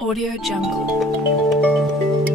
Audio Jungle.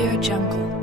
Audio Jungle.